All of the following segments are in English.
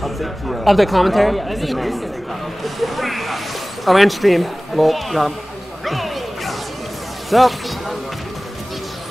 Update commentary? Oh, and stream. Lol. Him. So,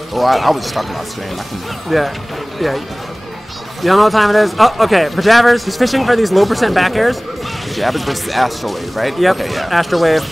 Oh, I, I was just talking about stream. I can, yeah, yeah. You don't know what time it is? Oh, okay. Bajabbers, he's fishing for these low percent back airs. Jabbers versus AstroWave, right? Yep. Okay, yeah. Astro Wave.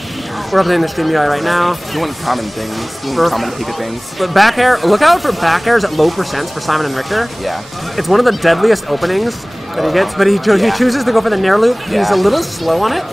We're updating the stream UI right now. doing common things, doing For- common Pika things. But back air, look out for back airs at low percents for Simon and Richter. Yeah. It's one of the deadliest openings that he gets, but he, cho- Yeah. he chooses to go for the Nair loop. He's a little slow on it.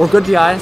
Or good DI.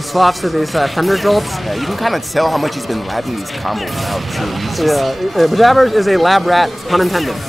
He swaps to these uh, Thunder Jolts. Yeah, you can kind of tell how much he's been labbing these combos out too. Just- Yeah, uh, is a lab rat, pun intended.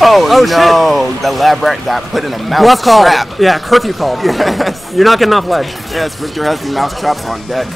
Oh, Oh, no! The lab rat got put in a mouse Bluff called. trap. Yeah, curfew called. Yes. You're not getting off ledge. Yes, Richter has the mouse traps on deck.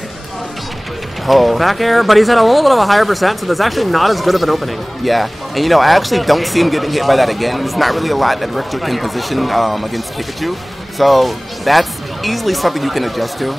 Oh, Back air, but he's at a little bit of a higher percent, so there's actually not as good of an opening. yeah. And you know, I actually don't see him getting hit by that again. There's not really a lot that Richter can position um, against Pikachu. So that's easily something you can adjust to.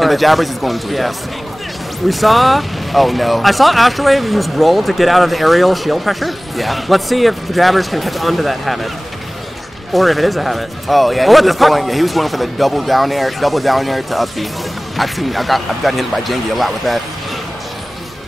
And the Jabbers is going to Yeah. adjust. We saw, Oh no. I saw Astrowave use roll to get out of the aerial shield pressure. yeah. Let's see if the Jabbers can catch on to that habit. Or if it is a habit. Oh yeah, Oh, he was going. Yeah, he was going for the double down air, double down air to up I've seen. I've got. I've got hit by Jengi a lot with that.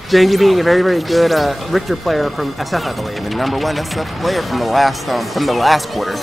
Jangy being a very, very good uh, Richter player from SF, I believe. The number one SF player from the last um from the last quarter.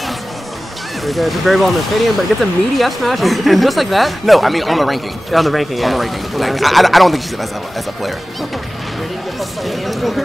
Did very well in the stadium, but gets a meaty F smash, and, and just like that, No, I mean on the ranking. on the ranking, yeah. On the ranking. On Like. I, I- don't think she's an SF as a player.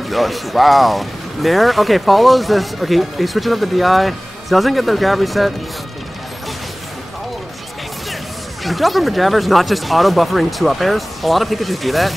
Gosh, wow. Nair, okay, follows this. Okay, he's switching up the DI. Doesn't get the grab reset. Good job from Bajabbers not just auto buffering two up airs. A lot of Pikachus do that.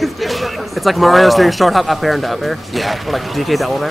It's like Mario's doing short hop up air into up air. Yeah. Or like DK double air.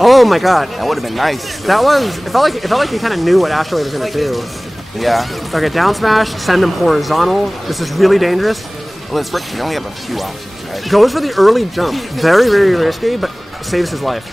Oh my god. That would have been nice. That was it felt like it felt like he kinda knew what AstroWave was gonna do. Yeah. Okay, down smash, send him horizontal. This is really dangerous. Well, it's risky. You only have a few options, right? Goes for the early jump. Very, very risky, but saves his life.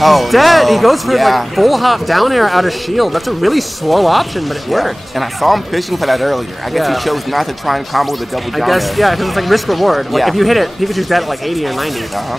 Oh, Dead! no. He goes for yeah. like full hop down air out of shield. That's a really slow option, but it Yeah. worked. And I saw him fishing for that earlier. I guess Yeah. he chose not to try and combo with the double I guess, air. yeah, because it's like risk reward. Like if you hit it, Pikachu's dead at like 80 or 90. Uh-huh.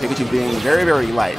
Pikachu being very, very light.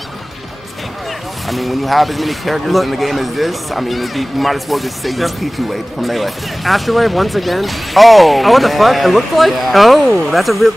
I mean, when you have as many characters Look- in the game as this, I mean, be, you might as well just say just P2 weight from Melee. Astrowave once again. Oh, Oh, what the fuck? It looked like. Oh, that's a real.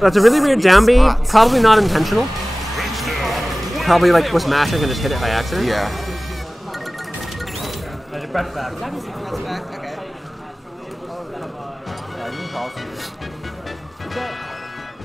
That's a really weird down B. Probably not intentional. Probably like was mashing and just hit it by accident. Yeah.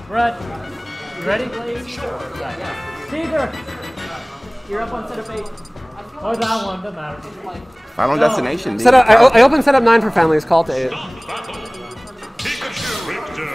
Brett, you ready? Caesar! You're up on set of eight. Or that one, doesn't matter. Final destination. Set being up, I, I opened setup nine for families. Call to eight.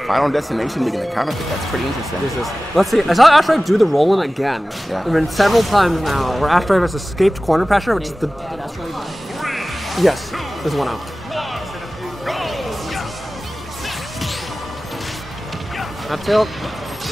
Final destination being the counter pick. That's pretty interesting. Jesus. Let's see. I saw Astrowave do the rolling again. Yeah. There have been several times now where Astrowave has escaped corner pressure, which is the. Yes, there's one out. Up tilt.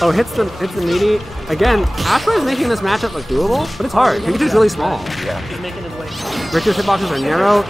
Oh, hits the hits the meaty. Again, Astrowave is making this matchup look doable, but it's hard. Pikachu's really small. Yeah. Richter's hitboxes are narrow.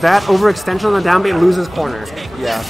That overextension on the down B loses corner. Yeah.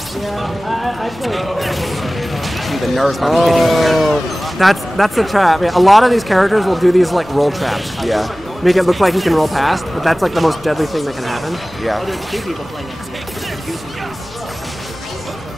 I, I played. The nerves might be oh. hitting there. Oh, that's that's the trap. Yeah, a lot of these characters will do these like roll traps. Yeah. Make it look like you can roll past, but that's like the most deadly thing that can happen. Yeah.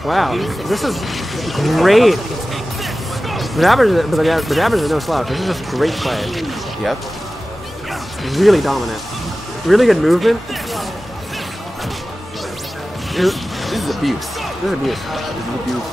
Wow, this is great. Bajabbers, Bajabbers is no slouch. This is just great play. Yep. Really dominant. Really good movement. This is abuse. This is abuse. This is abuse.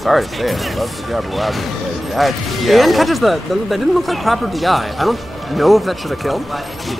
Sorry to say it. I love the Jabber Wabber, but that, well, catches the, the. That didn't look like proper DI. I don't know if that should have killed.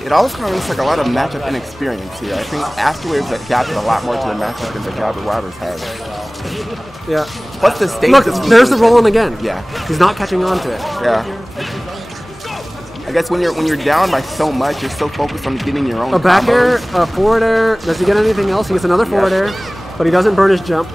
It always kind of looks like a lot of matchup inexperience here. I think AstroWave's adapted a lot more to the matchup than the Jabber Wabbers have. Yeah. Plus the state Look, there's the rolling again. Yeah. He's not catching on to it. Yeah. I guess when you're when you're down by so much, you're so focused on getting your own A back air, a forward air. Does he get anything else? He gets another forward Yeah. air, but he doesn't burn his jump.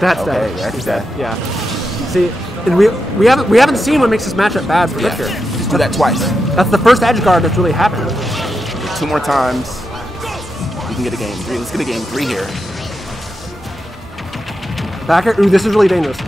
That's Okay, dead. that's He's dead. Yeah. See, and we we haven't we haven't seen what makes this matchup bad for Yeah. Richter. Just do that twice. That's the first edge guard that's really happened. Two more times. We can get a game three. Let's get a game three here. Back air. Ooh, this is really dangerous.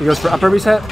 He goes for upper reset.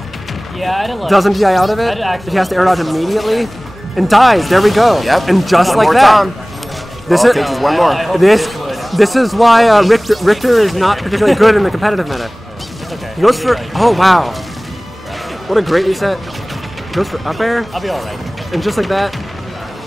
Yeah, I didn't like doesn't DI out of it. I'd He has to air dodge immediately and dies. There we go. Yep. And just one like more that. Time. This All it is takes is one I more. hope this this is why uh, Richter Richter is not particularly good in the competitive meta. Okay. He goes for oh wow, what a great reset. Goes for up air I'll be alright. and just like that.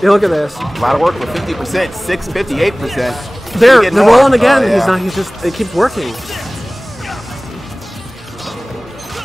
Yeah, look at this. A lot of work with 50%, 6, 58%. There, Getting they're rolling again. Oh, He's not. He's just. It keeps working.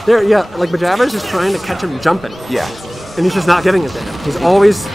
There, yeah, like Bajavers is trying to catch him jumping, Yeah, and he's just not giving it to him. He's always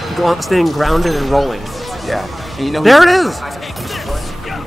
staying grounded and rolling. yeah. And you know, There it is.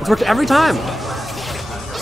It's worked every time.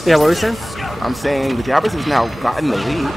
Yeah, what were we saying? I'm saying the Jabbers has now gotten the lead.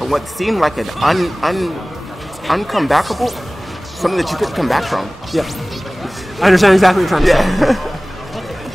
But what seemed like an un, un, uncomebackable, something that you couldn't come back from. Yeah. I understand exactly what you're trying to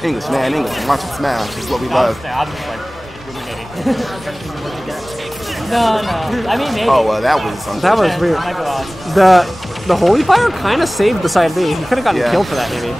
say. English, man, English. And watch it smash. This is what we love. I'm just like ruminating. no, no. I mean, maybe. Oh, well, that was That was weird. I go. The the holy fire kind of saved the side B. He could have gotten Yeah. killed for that maybe,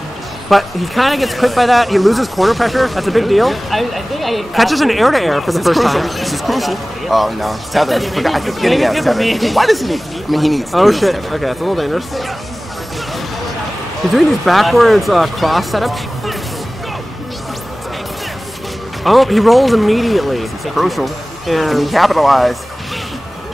but he kind of gets quick by that. He loses corner pressure. That's a big deal. I, I think I Catches an air to air for the first crucial. time. This is crucial. Oh, no. Tether. I forgot. I keep forgetting Maybe that. give Tether. Why does he need? I mean, he needs. Oh he needs shit. Tether. Okay, that's a little dangerous. He's doing these backwards uh, cross setups. Oh, he rolls immediately. It's crucial. And he capitalized.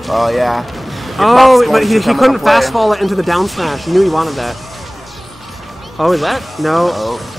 Oh, yeah. oh, but he, he couldn't into play. fast fall it into the down smash. He knew he wanted that. Oh, is that? No. Oh,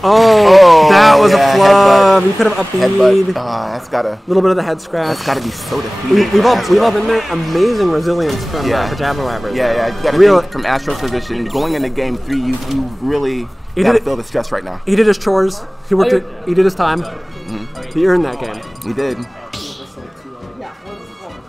Oh, Oh, that was yeah, a flub. You could have up headbutt. bead. A Ah, that's gotta. little bit of the head scratch. That's gotta be so defeating. We, we've all Astro. we've all been there. Amazing resilience from Yeah. uh, Pajama Wabbers. Yeah, yeah. You gotta Real- think from Astro's position. Going into game three, you you really He did it- feel the stress right now. He did his chores. He worked it. He did his time. Mm-hmm. He earned that game. He did.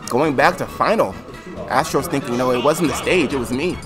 Going back to final, Astro's thinking, no, it wasn't the stage, it was me.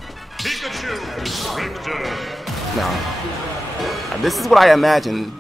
No. This is what I imagine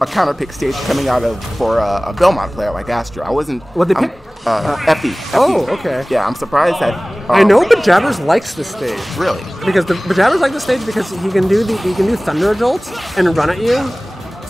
a counter pick stage coming out of for a, a Belmont player like Astro. I wasn't. What'd they pick? Uh, Effie. Oh, okay. Yeah, I'm surprised that. I um, know Bajabbers likes this stage Really? because the Bajabbers like the stage because he can do the he can do thunder jolts and run at you,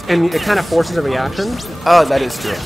and it kind of forces a reaction. Oh, that is true.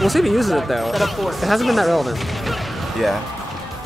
We'll see if he uses it though. Set up four. It hasn't been that relevant. Yeah.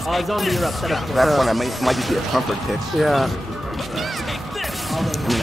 Uh, zone B, you're up. Set up At four. that point, I might, might just be a comfort pick. Yeah.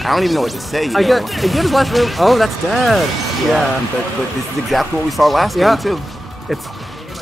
I don't even know what to say. You I know? get it gives less room. Oh, that's dead. Yeah. But, but this is exactly what we saw last Yeah. game, too. It's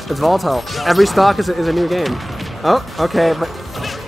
it's volatile. Every stock is a, is a new game. Oh, okay, but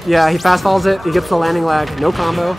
yeah, he fast falls it. He gets the landing lag. No combo.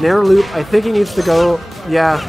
Nair loop. I think he needs to go. Yeah,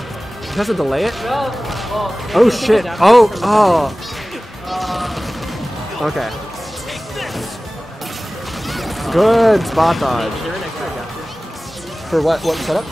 he has to delay it. Oh shit. Oh oh. Okay. Good spot dodge. For what? What setup?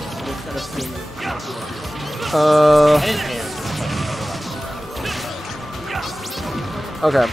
Uh. Okay.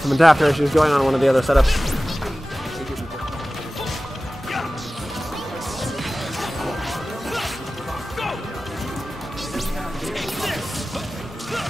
Some adapter issues going on in one of the other setups.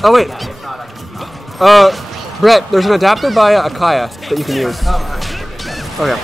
Oh wait. Uh, Brett, there's an adapter by Akaya that you can use. Okay.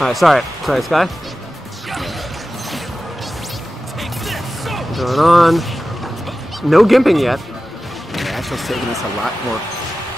Alright, sorry. Sorry, Sky. Going on. No gimping yet. Astro's taking us a lot more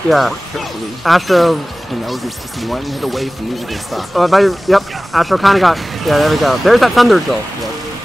Yeah. carefully. Astro He knows it's just one hit away from losing his stock. Oh, if I, yep, Astro kind of got, yeah, there we go. There's that Thunder Drill.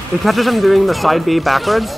He catches him doing the side B backwards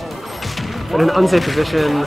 in an unsafe position.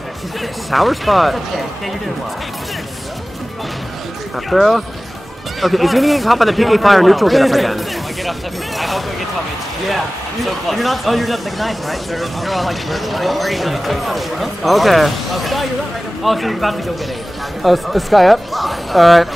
Sour spot. Okay, you're doing well. Up throw. Okay, he's gonna get caught by the PK Fire neutral get up again. I get off top. I hope I get top eight. Yeah. So close. You're not. Oh, you're up like ninth, right? You're, you're on like first, right? Or you're like, Okay. oh, Sky, you're up. Oh, so you're about to go get eight. Oh, S- is Sky up? Alright.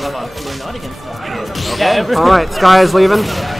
You're not against them. Yeah. Every, Alright, Sky is leaving.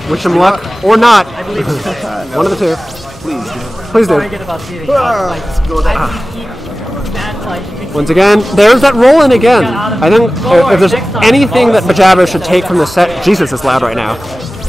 Wish him luck. Or not. I believe it's. One of the two. Please, dude. Please do. again about cheating. Like, Let's go down. I think he, that's like, you can Once again, there's that roll in again. I think if if there's anything that Bajaba should take from the set, Jesus is loud right now.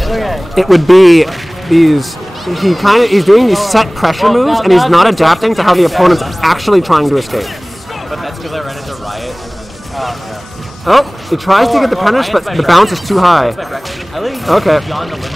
Okay. it would be these he kind of he's doing these set pressure moves and he's not adapting to how the opponent's actually trying to escape. But that's because I ran into Riot. Uh, oh, he tries to get the oh, punish, but the bounce is too high. Okay. beyond the limit.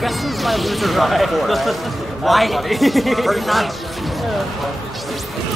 Guess who's my loser run four? Riot. 39.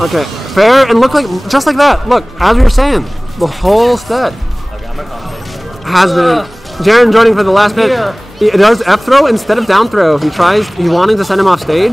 Okay, fair and look like just like that. Look, as we were saying, the whole set Okay, I'm gonna compensate. has been. Jaren joining for the last bit. Here. He does F throw instead of down throw. He tries. He wanting to send him off stage.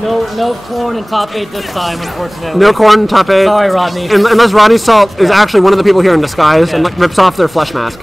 No, no corn in top eight this time, unfortunately. No corn top eight. Sorry, Rodney. Un- Unless Rodney Salt is actually one of the people here in disguise and like, rips off their flesh mask.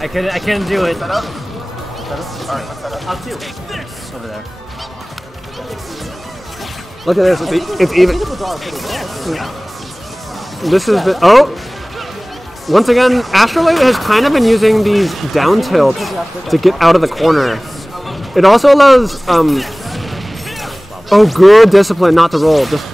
I couldn't. I couldn't do it. Set up. Set up. All right, set up. Up two. Over there. Look at this. It's, e- it's even. This is the oh. Once again, AstroWave has kind of been using these down tilts to get out of the corner. It also allows um. Oh, good discipline not to roll. Just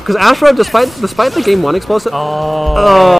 because AstroWave, despite despite the game one explosive, Oh.